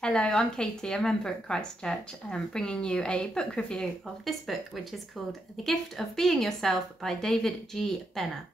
Hello, I'm Katie, a member at Christ Church, um, bringing you a book review of this book, which is called The Gift of Being Yourself by David G. Benner.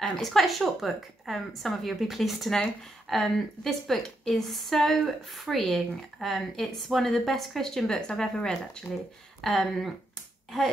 Um, it's quite a short book, um, some of you will be pleased to know. Um, this book is so freeing. Um, it's one of the best Christian books I've ever read, actually. Um,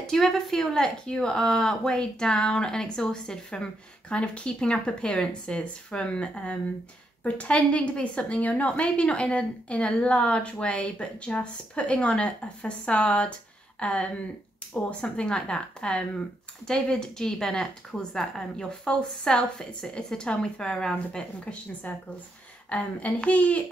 do you ever feel like you are weighed down and exhausted from kind of keeping up appearances, from um, pretending to be something you're not, maybe not in a in a large way, but just putting on a, a facade um, or something like that. Um, David G. Benner calls that um, your false self. It's a, it's a term we throw around a bit in Christian circles, um, and he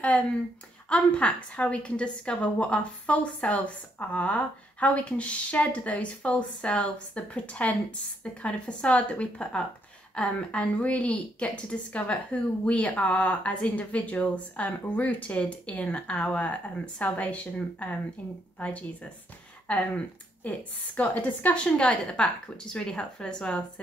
um, unpacks how we can discover what our false selves are, how we can shed those false selves, the pretense, the kind of facade that we put up, um, and really get to discover who we are as individuals, um, rooted in our um, salvation um, in, by Jesus. Um, it's got a discussion guide at the back, which is really helpful as well. So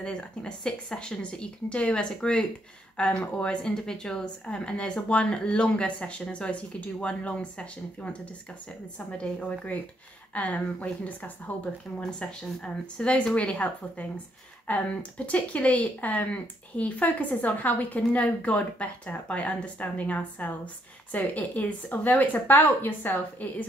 there's, I think there's six sessions that you can do as a group um, or as individuals. and there's a one longer session as well. So you could do one long session if you want to discuss it with somebody or a group where you can discuss the whole book in one session. so those are really helpful things. Um, particularly, um, he focuses on how we can know God better by understanding ourselves. So it is, although it's about yourself, it is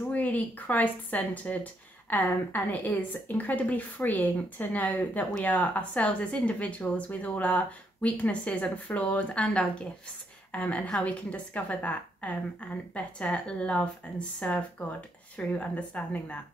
really Christ-centered um, and it is incredibly freeing to know that we are ourselves as individuals with all our weaknesses and flaws and our gifts um, and how we can discover that um, and better love and serve God through understanding that.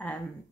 Um,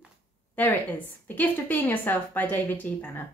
there it is, The Gift of Being Yourself by David G. Benner.